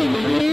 Thank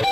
you.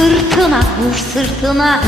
Sırtına, vur sırtına.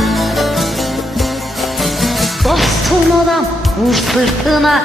Dostun olan vur sırtına.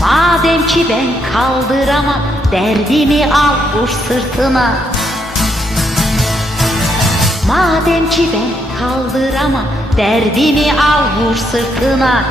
Madem ki ben kaldıramam Derdimi al vur sırtına. Madem ki ben kaldıramam Derdimi al vur sırtına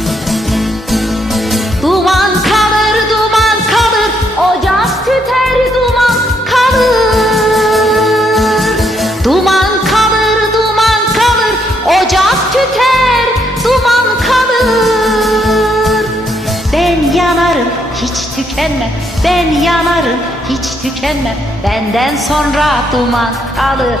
hiç tükenmem, ben yanarım, hiç tükenmem. Benden sonra duman kalır.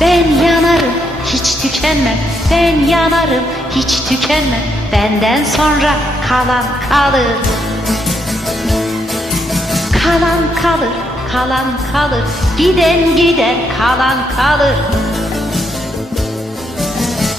Ben yanarım, hiç tükenmem. Ben yanarım, hiç tükenmem. Benden sonra kalan kalır. Kalan kalır, kalan kalır. Giden gider, kalan kalır.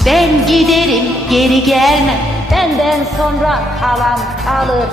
Ben giderim, geri gelmem. Benden sonra kalan kalır.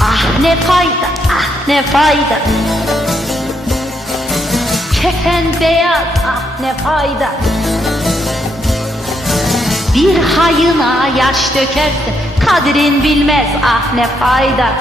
Ah ne fayda, ah ne fayda Kefen beyaz, ah ne fayda. Bir hayına yaş dökersin Kadrin bilmez, ah ne fayda.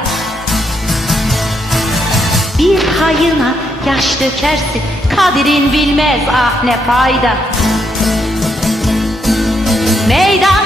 Bir hayına yaş dökersin Kadrin bilmez, ah ne fayda. Meydan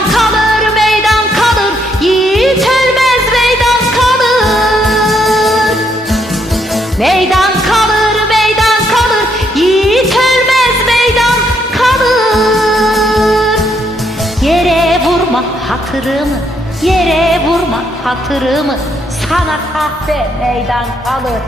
hatırımı, yere vurma hatırımı, sana kahve meydan kalır.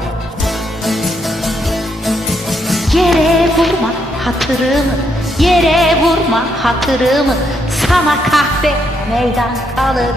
Yere vurma hatırımı, yere vurma hatırımı, sana kahve meydan kalır.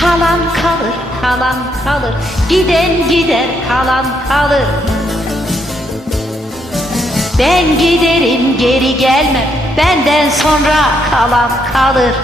Kalan kalır, kalan kalır, giden gider, kalan kalır. Ben giderim, geri gelmem, benden sonra kalan kalır.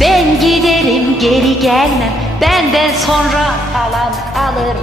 Ben giderim, geri gelmem, benden sonra kalan kalır.